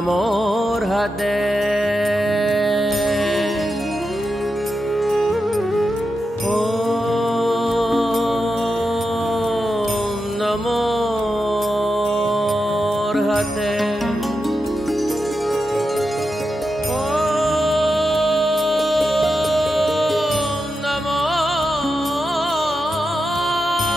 মোর হাতে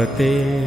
भगवते।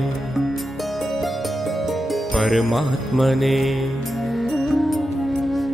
परमात्मने।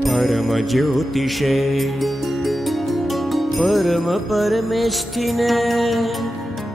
परमज्योतिषे। परमपरमेष्ठिने।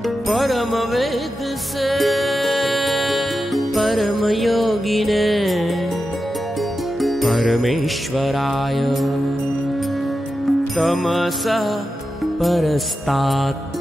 परमवेदसे। परमयोगिने। परमेश्वराय। तमसा परस्तात्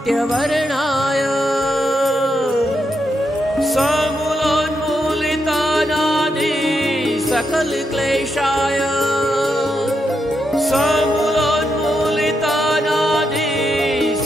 सदोदितादित्यवर्णाय समूलोन्मूलितानादि सकलक्लेशाय। समूलोन्मूलितानादि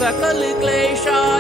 सकलक्लेशाय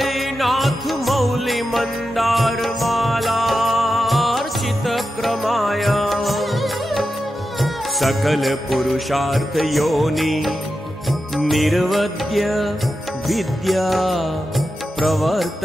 स्वस्त्रैनाथ मौलिमन्दारमालार्चितक्रमाय सकलपुरुषार्थयोनि निर्वद्य विद्या प्रवर्तनैकवीराय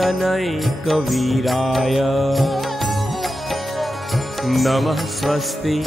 नमः स्वस्ति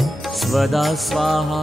स्वदा स्वाहा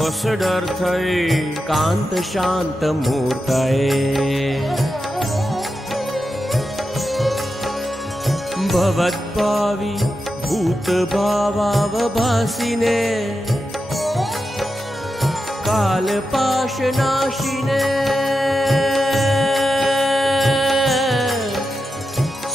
वषडर्थये कान्तशान्तमूर्तये भवद्भावि भूतभावावभासिने कालपाशनाशिने।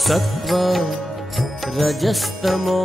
सत्त्व रजस्तमो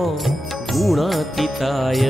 गुणातीताय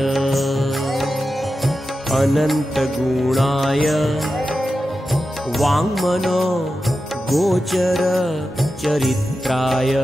अनन्तगुणाय वाङ्मनो गोचर चरित्राय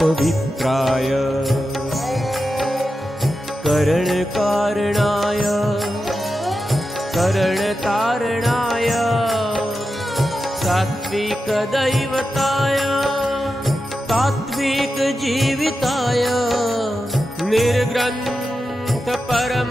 पवित्राय। करणकारणाय। करणतारणाय। सात्विकदैवताय। तात्विकजीविताय निर्ग्रन्थ परम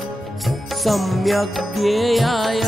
सम्यक् ज्ञेयाय।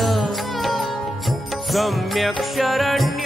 सम्यक् शरण्याय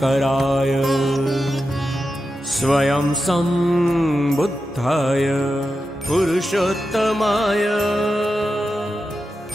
तीर्थङ्कराय स्वयं सम्बुद्धाय पुरुषोत्तमाय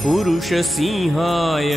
पुरुषसिंहाय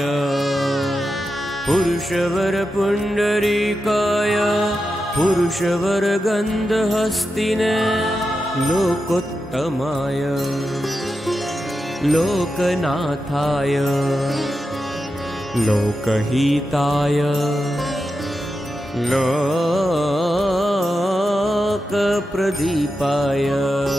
पुरुषवरपुण्डरीकाय पुरुषवरगन्धहस्तिने लोकोत्तमाय लोकनाथाय लोकहिताय लोकप्रदीपाय।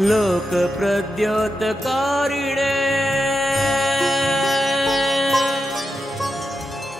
लोकप्रद्योतकारिणे।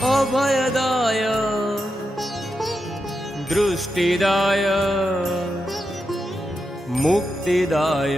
अभयदाय। दृष्टिदाय। मुक्तिदाय।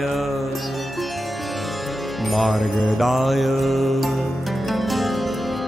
मार्गदाय।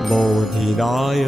बोधिदाय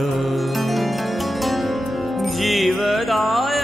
जीवदाय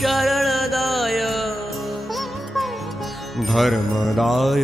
शरणदाय। धर्मदाय।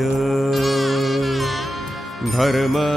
धर्मदेशकाय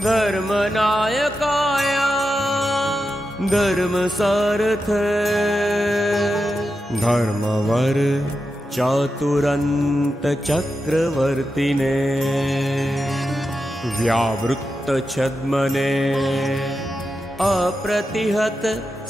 धर्मनायकाय। धर्मसारथ। धर्मवर चातुरन्तचक्रवर्तिने व्यावृत्तछद्मने अप्रतिहत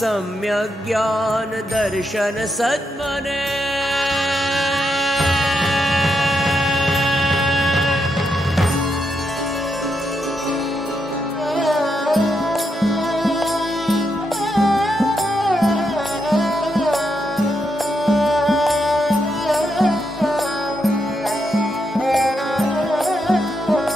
सम्यग्ज्ञान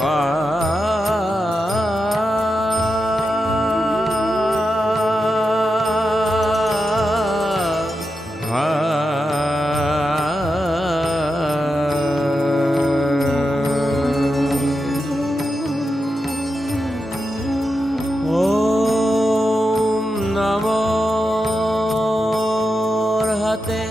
Ah.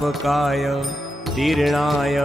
जापकाय तीर्णाय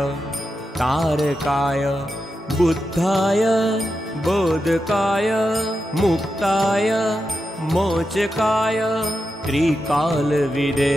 तारकाय बुद्धाय बोधकाय मुक्ताय मोचकाय त्रिकालविदे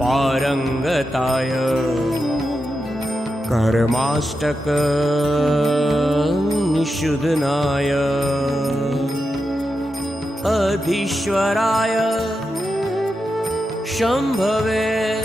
पारङ्गताय। कर्माष्टक निषुधनाय अधीश्वराय शम्भवे।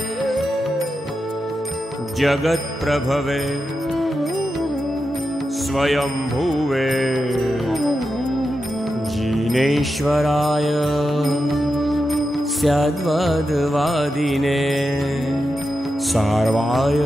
जगत्प्रभवे। स्वयंभुवे। जिनेश्वराय। स्याद्वद्वादिने सार्वाय।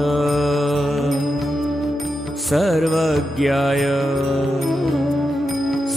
सर्वज्ञाय।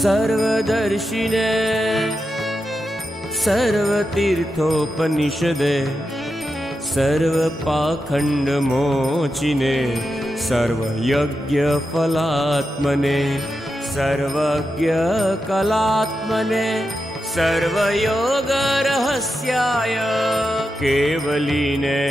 सर्वदर्शिने सर्वतीर्थोपनिषदे सर्वपाखण्डमोचिने सर्वयज्ञफलात्मने सर्वज्ञकलात्मने सर्वयोगरहस्याय केवलिने।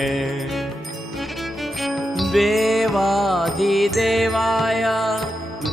देवाधिदेवाय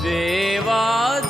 देवाधिदेवाय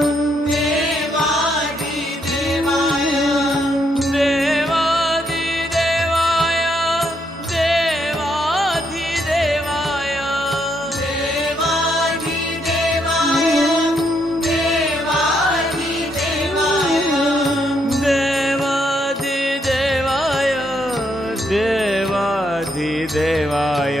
देवाधिदेवाय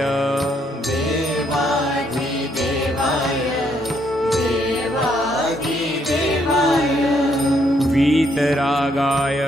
वीतरागाय।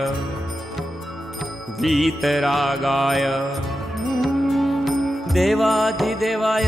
वीतरागाय। देवाधिदेवाय।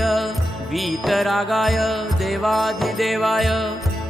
वीतरागाय। देवाधिदेवाय।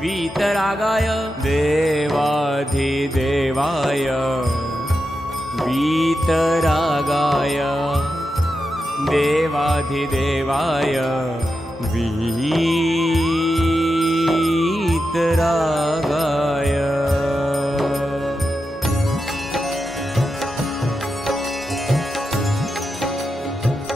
वीतरागाय। देवाधिदेवाय। वीतरागाय। देवाधिदेवाय वितरा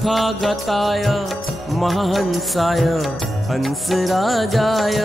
तथागताय महंसाय हंसराजाय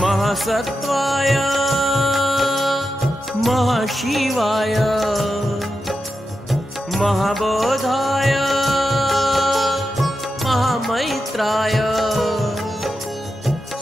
महासत्त्वाय महाशिवाय महाबोधाय महामैत्राय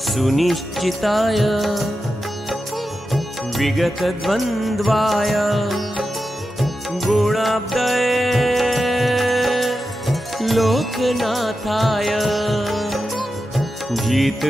सुनिश्चिताय विगतद्वन्द्वाय गुणाब्दये लोकनाथाय। जीत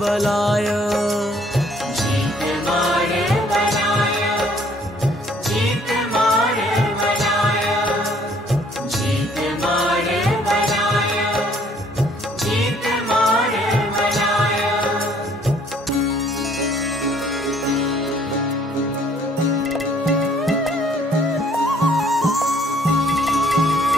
मलाय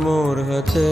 नमोर्हते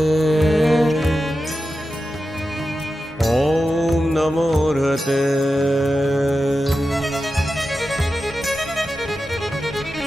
ॐ नमोर्हते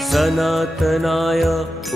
सनातनाय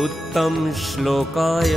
उत्तमश्लोकाय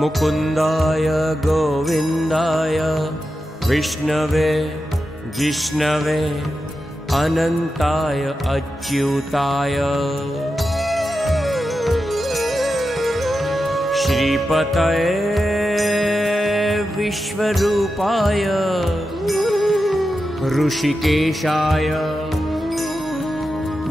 मुकुन्दाय गोविन्दाय। विष्णवे जिष्णवे अनन्ताय अच्युताय श्रीपतये विश्वरूपाय ऋषिकेशाय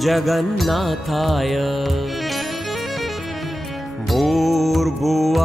जगन्नाथाय भूर्भुव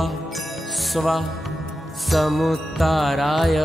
स्व समुत्तराय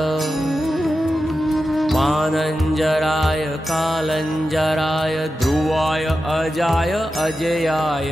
मानञ्जराय कालञ्जराय ध्रुवाय अजाय अजयाय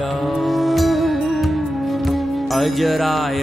अजराय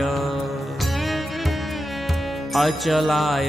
अचलाय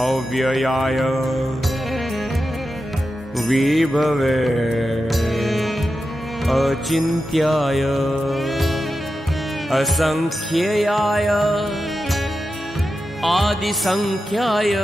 अव्ययाय विभवे अचिन्त्याय असङ्ख्ययाय आदिसङ्ख्याय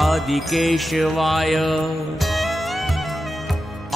आदिकेशवाय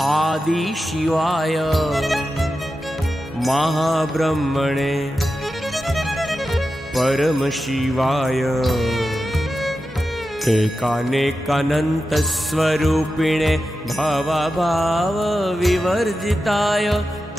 आदिशिवाय महाब्रह्मणे परमशिवाय। एकानेकानन्तस्वरूपिणे भवभावविवर्जिताय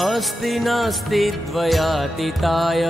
अस्ति नास्ति द्वयातीताय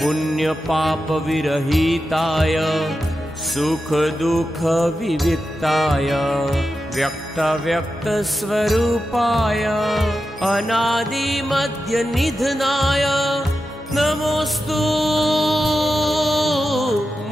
पुण्यपापविरहिताय सुखदुःखविविक्ताय व्यक्तव्यक्तस्वरूपाय अनादिमध्यनिधनाय नमोऽस्तु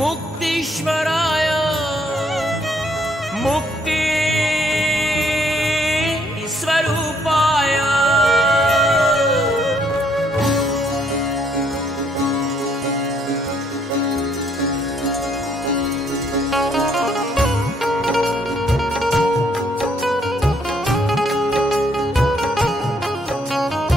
मुक्तीश्वराय मुक्ति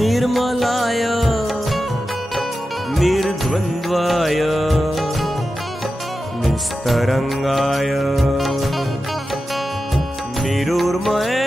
निर्मलाय निर्द्वन्द्वाय निस्तरङ्गाय। निरुर्मये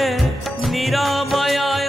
निरामयाय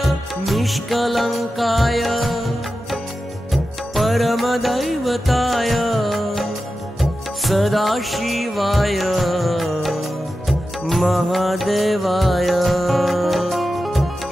निष्कलङ्काय परमदैवताय सदाशिवाय महादेवाय।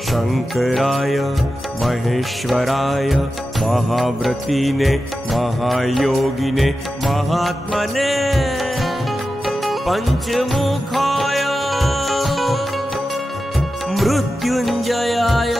शङ्कराय महेश्वराय महाव्रतीने महायोगिने महात्मने पञ्चमुखाय मृत्युञ्जयाय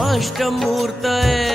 अष्टमूर्तये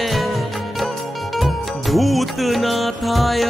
भूतनाथाय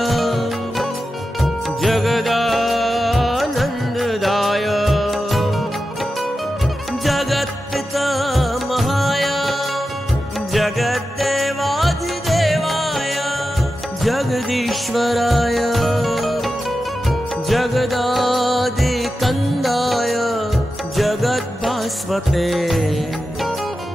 सरस्वते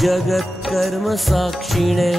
जगत्कर्मसाक्षिणे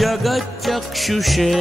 जगच्चक्षुषे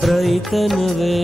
त्रैतन्वे।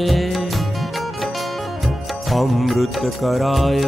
अमृतकराय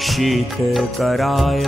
शीतकराय।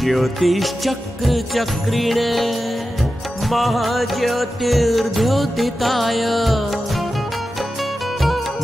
ज्योतिश्चक्रचक्रिणे महाज्योतिर्द्योतिताय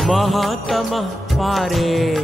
महातमः पारे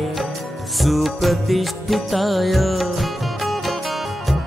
सुप्रतिष्ठिताय।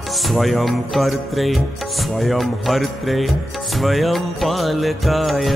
स्वयं कर्त्रे स्वयं हर्त्रे स्वयं पालकाय।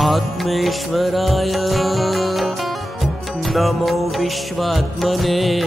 आत्मेश्वराय। नमो विश्वात्मने।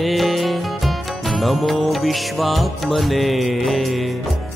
नमो विश्वात्मने।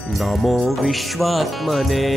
नमो विश्वात्मने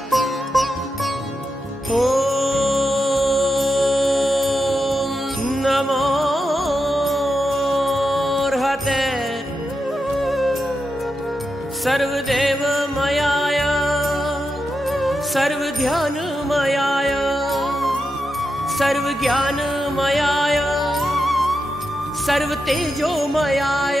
सर्वतेजोमयाय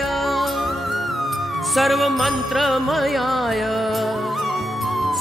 सर्वमन्त्रमयाय।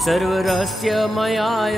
सर्वरहस्यमयाय।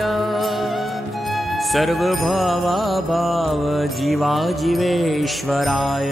जीवाजीवेश्वराय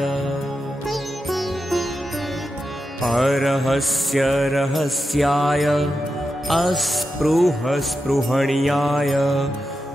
अरहस्य रहस्याय अस्पृहस्पृहणीयाय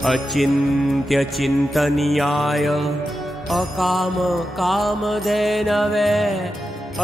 अचिन्त्यचिन्तनीयाय अकामकामधेनवे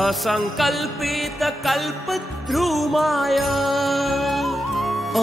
असङ्कल्पितकल्पद्रुमाय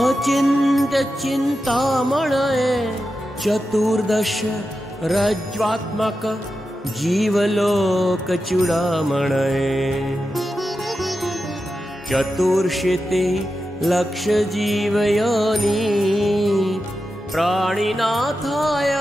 अचिन्त्यचिन्तामणये चतुर्दश रज्ज्वात्मक जीवलोकचूडामणये। चतुर्शिति लक्षजीवयानि प्राणिनाथाय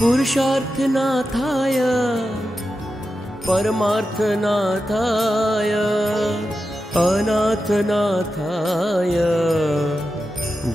पुरुषार्थनाथाय परमार्थनाथाय अनाथनाथाय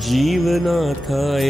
जीवनाथाय।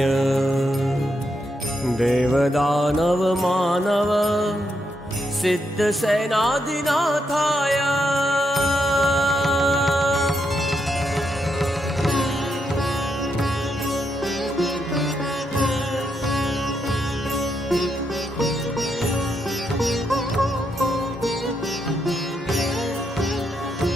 देवदानवमानव सिद्धसेनाधिनाथाय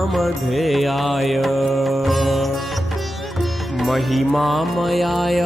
सुगृहीतनामधेयाय महिमामयाय।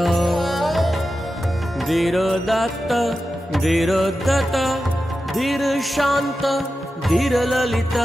धीरदत्त धीरदत्त धीरशान्त धीरललित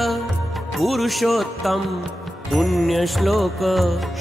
पुरुषोत्तम पुण्यश्लोक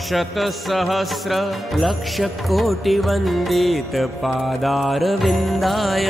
शतसहस्र लक्षकोटिवन्दित पादारविन्दाय।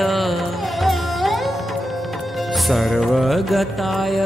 सर्वगताय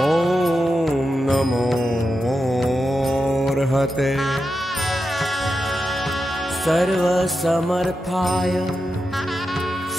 ॐ नमोऽर्हते सर्वसमर्थाय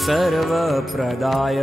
सर्वप्रदाय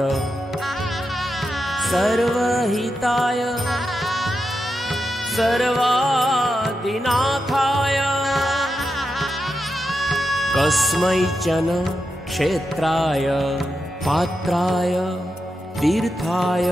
सर्वहिताय सर्वादिनाथाय। कस्मैचन क्षेत्राय पात्राय तीर्थाय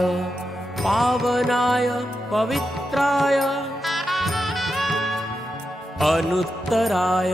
पावनाय पवित्राय अनुत्तराय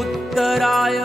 उत्तराय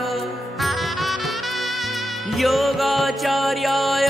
योगाचार्याय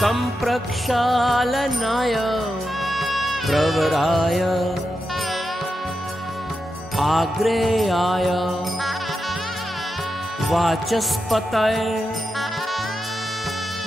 सम्प्रक्षालनाय प्रवराय आग्रेयाय वाचस्पतये।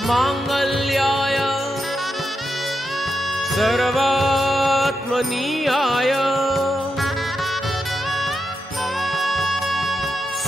माङ्गल्याय। सर्वात्मनीयाय।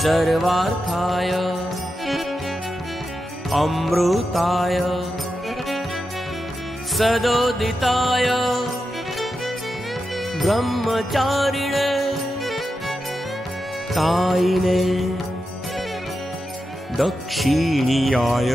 सर्वार्थाय। अमृताय। सदोदिताय। ब्रह्मचारिणे। तायिने दक्षिणीयाय।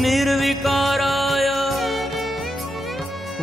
निर्विकाराय।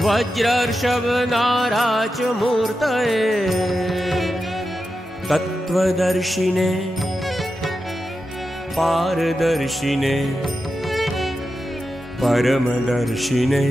वज्रर्षभनाराच मूर्तये तत्त्वदर्शिने। पारदर्शिने। परमदर्शिने।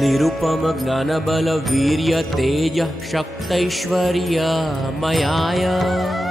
निरुपमज्ञानबलवीर्यतेजः शक्तैश्वर्यमयाय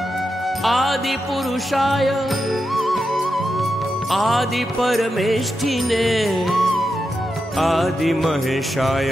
आदिपुरुषाय आदिपरमेष्ठिने आदिमहेशाय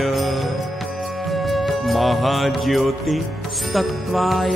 महाज्योतिस्तत्त्वाय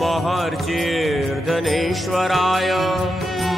महर्षिर्धनेश्वराय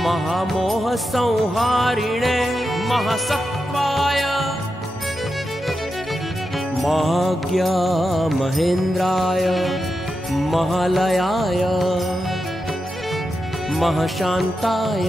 महामोहसंहारिणे महसत्त्वाय महाज्ञा महेन्द्राय महालयाय महाशान्ताय।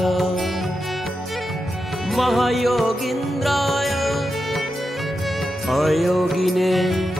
महायोगीन्द्राय। अयोगिने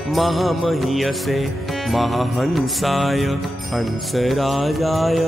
महामहीयसे महाहंसाय हंसराजाय।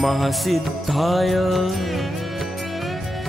महासिद्धाय।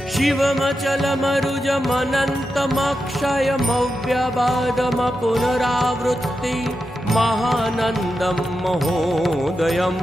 शिवमचलमरुजमनन्तमक्षयमव्यबादमपुनरावृत्ति महानन्दं महोदयं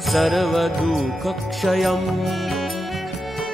सर्वदुःखक्षयम्।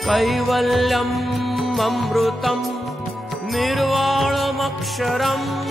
कैवल्यम् अमृतं निर्वाणमक्षरम्।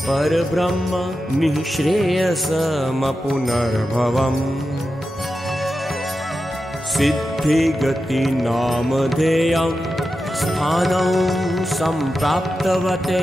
परब्रह्म निःश्रेयसमपुनर्भवम्। सिद्धिगतिनामधेयं स्थानं सम्प्राप्तवते।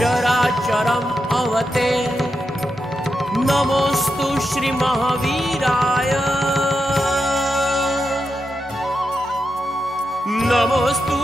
चराचरम् अवते नमोऽस्तु श्रीमहावीराय। नमोऽस्तु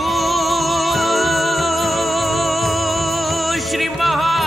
श्रीमहावीराय।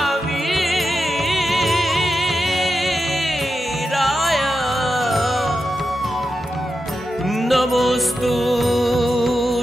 नमोऽस्तु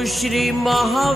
श्रीमहावीराय।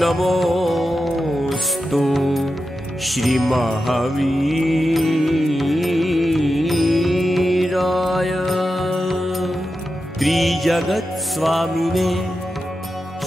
नमोऽस्तु श्रीमहावीराय। त्रिजगत्स्वामिने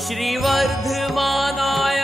श्रीवर्धमानाय।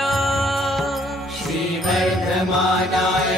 श्रीवर्धमानाय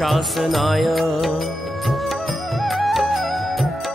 विशालशासनाय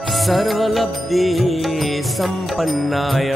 सर्वलब्धि सम्पन्नाय।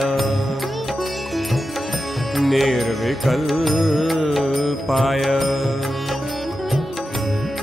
निर्विकल्पाय।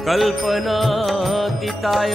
कल्पनातीताय।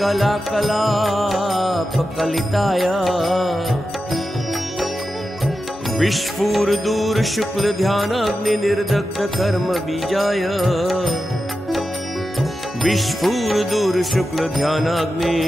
कलाकलापकलिताय विस्फूर्दूरशुक्लध्यानाग्निर्दग्धकर्मबीजाय विस्फूर्दूरशुक्लध्यानाग्नि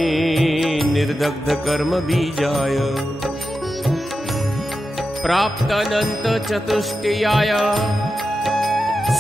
निर्दग्धकर्मबीजाय प्राप्तानन्तचतुष्टयाय।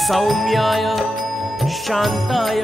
सौम्याय। शान्ताय।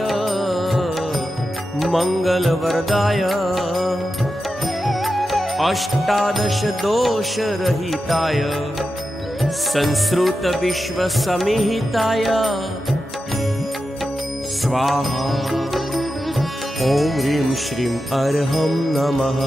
मङ्गलवरदाय अष्टादशदोषरहिताय संसृतविश्वसमिहिताय स्वाहा। ॐ ह्रीं श्रीं अर्हं नमः।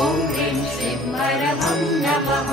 ॐ ह्रीं श्रीं हरहं नमः।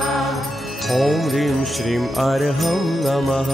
ॐ ह्रीं श्रीं अर्हं नमः।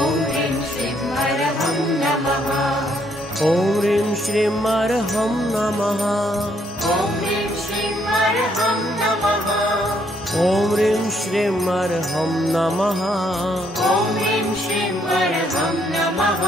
ॐ ह्रीं श्रीं हरहं नमः। ॐ ह्रीं श्रीं अर्हं नमः। ॐ ह्रीं श्रीं हरहं नमः ॐ ह्रीं श्रीं अर्हं नमः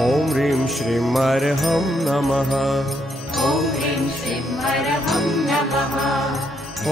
ॐ ह्रीं श्रीं हरहं नमः ॐ ह्रीं श्रीं अर्हं नमः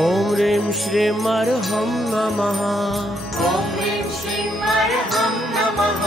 ॐ ह्रीं श्रीं हरहं नमः ॐ ह्रीं श्रीं अर्हं नमः ॐ ह्रीं श्रीं हरहं नमः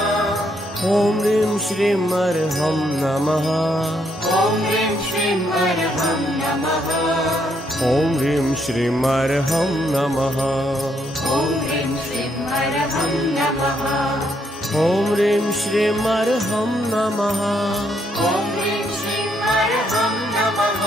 ॐ ह्रीं श्रीं अर्हं नमः ॐ ह्रीं श्रीं हरहं नमः ॐ ह्रीं श्रीं अर्हं नमः ॐ ह्रीं श्रीं हरहं नमः ॐ ह्रीं श्रीं अर्हं नमः ॐ ह्रीं श्रीं हरहं नमः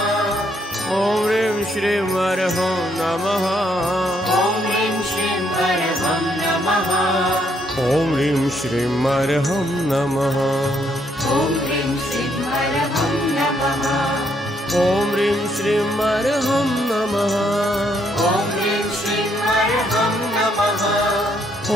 ॐ ह्रीं श्रीं अर्हं नमः ॐ ह्रीं श्रीं हरहं नमः ॐ ह्रीं श्रीं अर्हं नमः ॐ ॐ ह्रीं श्रीं अर्हं नमः ॐ ह्रीं श्रीं हरहं नमः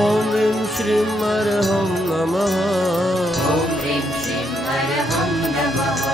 ॐ ह्रीं श्रीं अर्हं नमः ॐ ह्रीं श्रीं हरहं नमः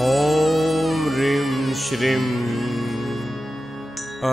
ॐ ह्रीं श्रीं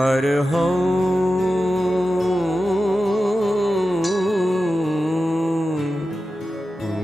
अर्हं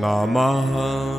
नमः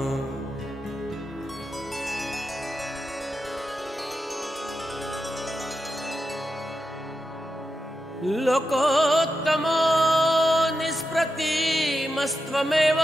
निष्प्रतिमस्त्वमेव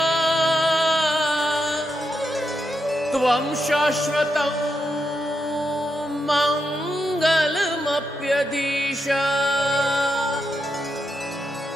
त्वं शाश्वतं मङ्गलमप्यधीश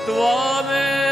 त्वमेकमर्हन्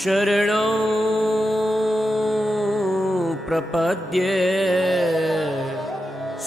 शरणं प्रपद्ये।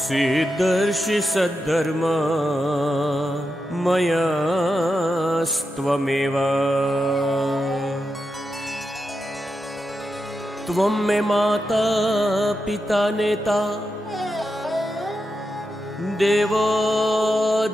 सिद्धर्षि सद्धर्म मयस्त्वमेव। त्वं मे माता पिता नेता देवो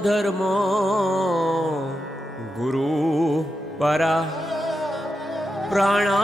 धर्मो गुरु परा प्राणा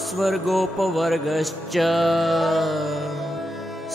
स्वर्गोपवर्गश्च।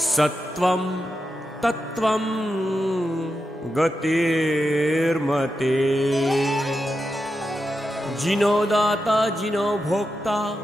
सत्त्वं तत्त्वं गतिर्मते। जिनो दाता, जिनो भोक्ता।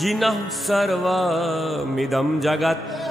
जिनः सर्वमिदं जगत्।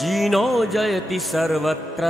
जिनो जयति सर्वत्र।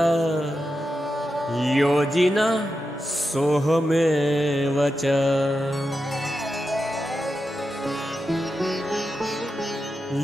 योजिनः सोऽहमेव च।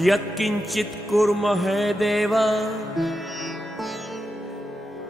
यत्किञ्चित् कुर्महे देव।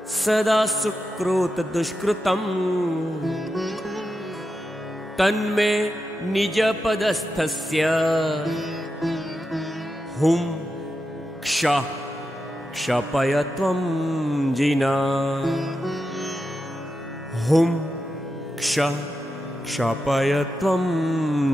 सदा सुकृतदुष्कृतम्। तन्मे निजपदस्थस्य। हुं क्ष क्षपय त्वं जिना। हुं क्ष क्षपय त्वं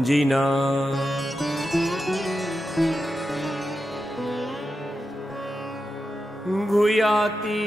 जिना गुयाति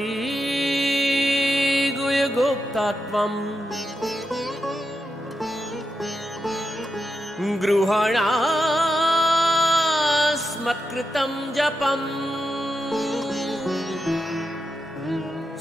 गुयगुप्ता त्वम् गृहणास्मत्कृतं जपम्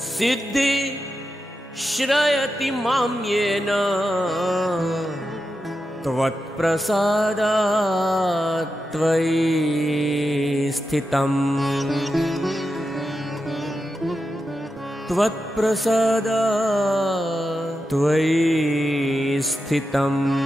सिद्धि श्रयति मां येन। त्वत्प्रसादात् त्वयि स्थितम् त्वत्प्रसादा त्वयि स्थितम्।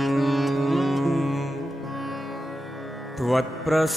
त्वत्प्रसादा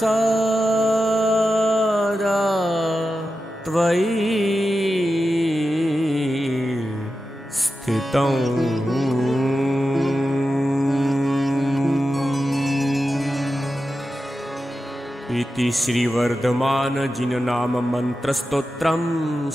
त्वयि स्थितम्। इति श्रीवर्धमानजिननाममन्त्रस्तोत्रं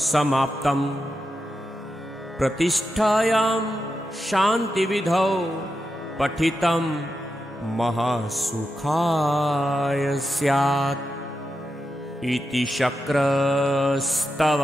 समाप्तम् प्रतिष्ठायां शान्तिविधौ पठितं महासुखाय स्यात् इति शक्रस्तव